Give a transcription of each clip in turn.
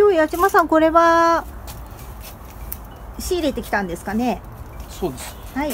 今日矢島さんこれは仕入れてきたんですかね？そうです。はい。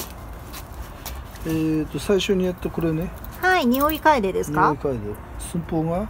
えー、と最初にやったこれね。はい匂い嗅いでですか？匂い嗅いで寸法が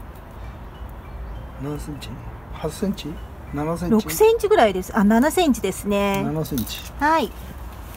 何センチ？8センチ？7センチ？6センチぐらいです。あ7センチですね。7センチ。はい。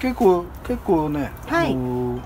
結構結構ね、はい。あのー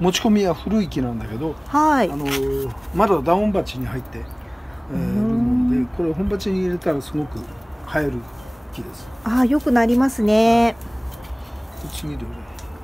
持ち込みは古い木なんだけど、はい。あのーまだダウン鉢に入って、えー、これ本鉢に入れたらすごく生える木です。あよくなりますね。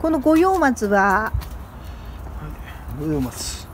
この五葉松は？俺五葉松。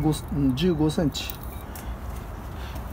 ごうん15センチ。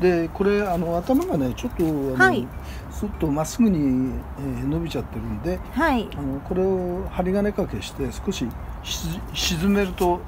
でこれあの頭がねちょっとあの、はい。すっとまっすぐに、えー伸びちゃってるんではい。あのこれを針金掛けして少しし沈めると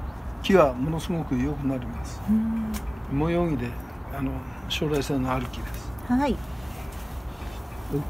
木はものすごく良くなります。うん。模様木であの将来性のある木です。はい。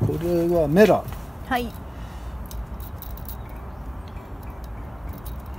これはメラ。はい。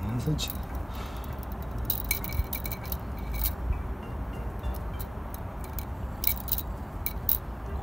何センチ？こ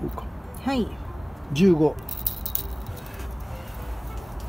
うか。はい。15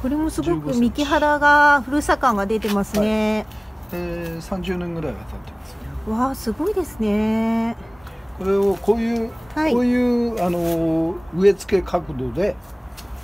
これもすご15センチ。く幹肌が古さ感が出てますね、えー、30年ぐらいは経ってますね。わあすごいですね。これをこういう、はい。こういうあの植え付け角度で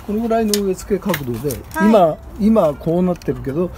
このぐらいの植え付け角度で、はい。今今はこうなってるけど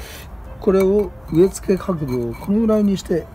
これを植え付け角度をこのぐらいにして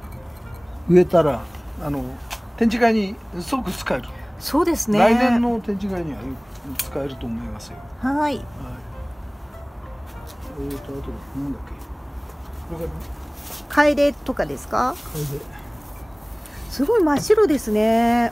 植えたらあの展示会に即使える、そうですね。来年の展示会には使えると思いますよ。はい。はい、えーとあとなんだっけ？これが楓とかですか？すごい真っ白ですね。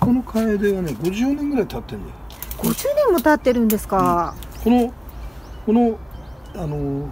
この楓はね50年ぐらい経ってるんだよ。50年も経ってるんですか、このこのあの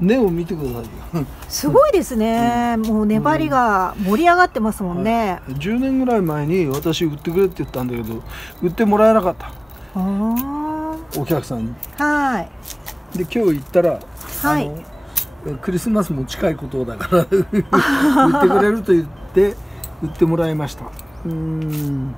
根を見てくださいよ。すごいですね、もう粘りが盛り上がってますもんね、10年ぐらい前に私売ってくれって言ったんだけど売ってもらえなかった。あお客さんに。あはい。で今日行ったら、はいクリスマスも近いことだから 売ってくれると言って売ってもらいました。うーん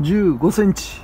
15センチ。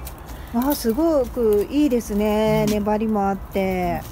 ああすごくいいですね、粘りもあって。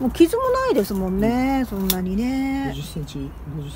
もう傷もないですもんね、そんなにね。50センチ50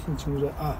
センチぐらい。あ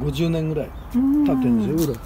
50年ぐらいうん。経ってるんですよ裏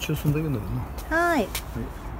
中寸だけだよな。はい、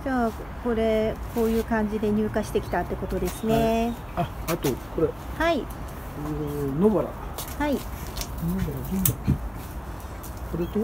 じゃあこれこういう感じで入荷してきたってことですね。ああとこれ。はい。えー野原。野はい。原銀だこれと？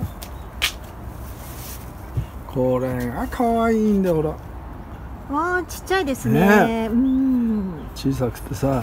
これが可愛いんだよほら。わあちっちゃいですね。ね。うん。小さくてさ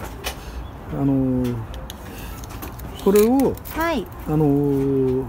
あのーこれをはい。あのー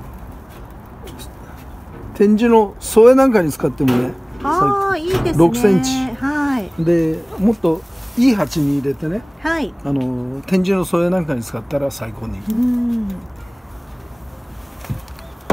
展示の添えなんかに使ってもねああいいですね。6センチ。はい。でもっといい鉢に入れてねはい。あのー展示の添えなんかに使ったら最高に。いいうん。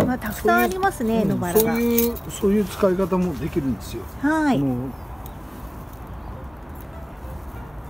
まあたくさんありますね野うんそういうそういう使い方もできるんですよ。はい。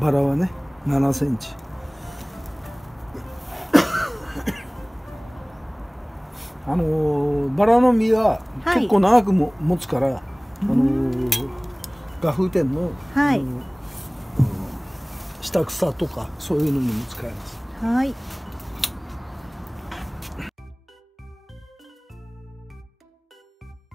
バラはね7センチ。あのバラの実ははい結構長くも持つから、あの画風店の、はい。下草とかそういうのにも使えます。はい。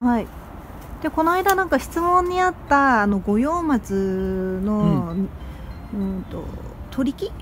はい。でこの間なんか質問にあったあの五葉松の、うん、と取り木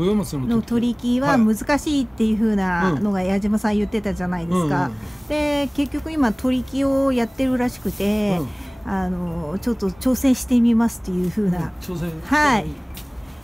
五葉松の取り木は難しいっていう風なのが矢島さん言ってたじゃないですか、で結局今取り木をやってるらしくて、あのちょっと挑戦してみますっていう風な挑戦はい。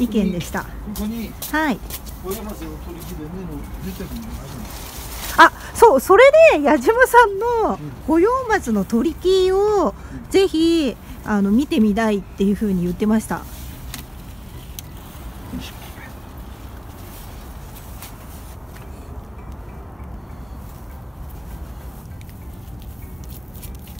意見でした、はい。あそうそれで矢島さんの五葉松の取り木をぜひあの見てみたいっていう風に言ってました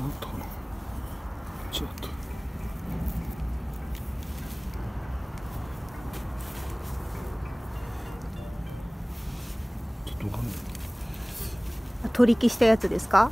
なんと。かなちょっとわかんない。取り消したやつですか？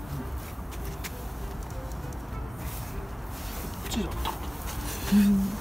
うん。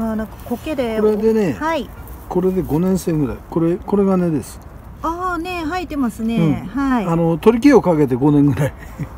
わあなんか苔でこれでねはい。これで5年生ぐらい。これこれが根です、ああね生えてますね、うん。はい。あの取り木をかけて5年ぐらい。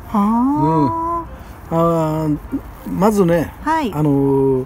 はあーまずねあ、はい。あのー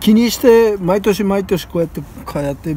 気にして毎年毎年こうやってこうやって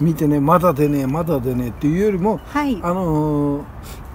見てねまだでねまだでねっていうよりもはい。あのー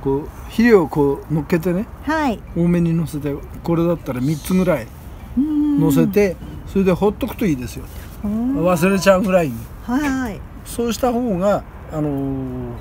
こう肥料をこう乗っけてねはい。多めに乗せてこれだったら3つぐらいうん。乗せてそれでほっとくといいですよ。うん。忘れちゃうぐらいに。はいそうした方があのー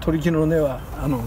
取り木の根はあの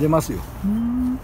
出ますよ。うん。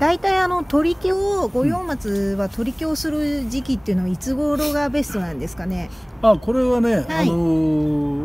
大体あの取り木を五葉松は取り木をする時期っていうのはいつ頃がベストなんですかね？あこれはね、はい。あの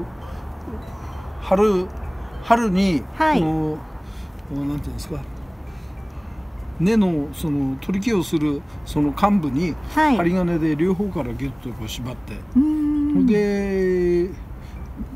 ー春春に、はい。このなんていうんですか？根のその取り木をするその幹部にはい。針金で両方からギュッとこう縛って、うん。で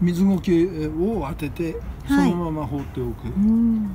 水ごきを当ててそはい。のまま放っておく、うん。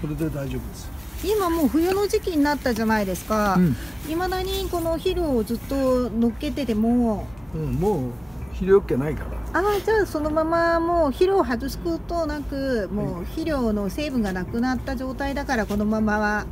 それで大丈夫です、今もう冬の時期になったじゃないですか。うん。いま、未だにこの肥料をずっと乗っけててもうんもう肥料っ気ないから。ああじゃあそのままもう肥料を外すことなくもう肥料の成分がなくなった状態だからこのままは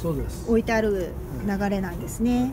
そうです。置いてある流れなんですね。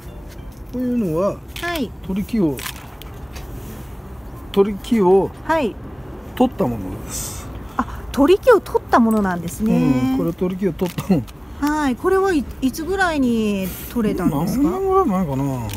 こういうのははい。取り木を取り木をはい。取ったものです。あ取り木を取ったものなんですね、うん、これ取り木を取ったもの。はい。これはいいつぐらいに取れたんですか？何年ぐらい前かな。は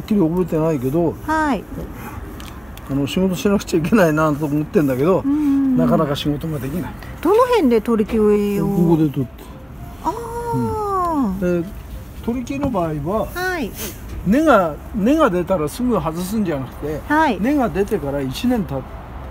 っきり覚えてないけど。はいあの仕事しなくちゃいけないなと思ってんだけど、うんなかなか仕事ができない、どの辺で取り木を？ここで取って。ああ、で取り木の場合ははい。根が根が出たらすぐ外すんじゃなくてはい、根が出てから1年た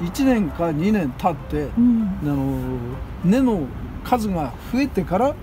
1年か2年経ってうん。あの根の数が増えてから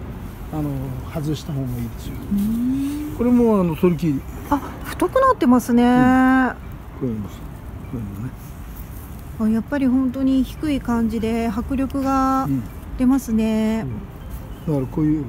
あの外した方がいいですよ。うん。これもあの取り木あ太くなってますね、あこういう。のこういうのね、やっぱり本当に低い感じで迫力がうん。出ますね、だからこういう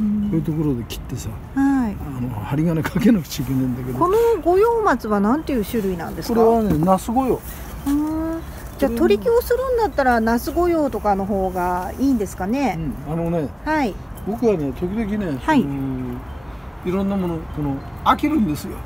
うん。こういうところで切ってさはい。あの針金かけなくちゃいけないんだけど。この五葉松は何ていう種類なんですか？これはねナスゴヨうんじゃあ取り木をするんだったらナス御用とかの方がいいんですかうね、ん、あのねはい。僕はね時々ね、はい。いろんなものこの飽きるんですよ。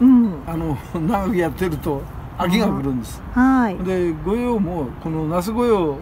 うん。あの 長くやってると飽きが来るんです。はい、で御用もこのナス御用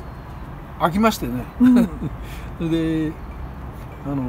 飽きましてね。うん、であの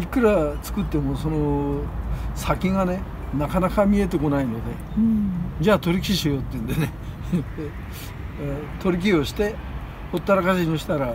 いくら作ってもその先がねなかなか見えてこないのでうん。じゃあ取り木しようって言うんでね。え ー取り木をしてほったらかしにしたら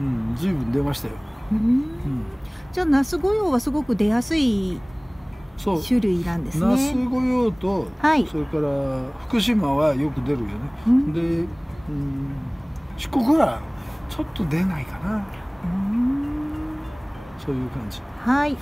うん随分出ましたよ、うん。うん、じゃあナス御用はすごく出やすいそう。種類なんですナスね御用と、はい。それから福島はよく出るよね、うん。で、うん、四国はちょっと出ないかな。うん。そういう感じ。はい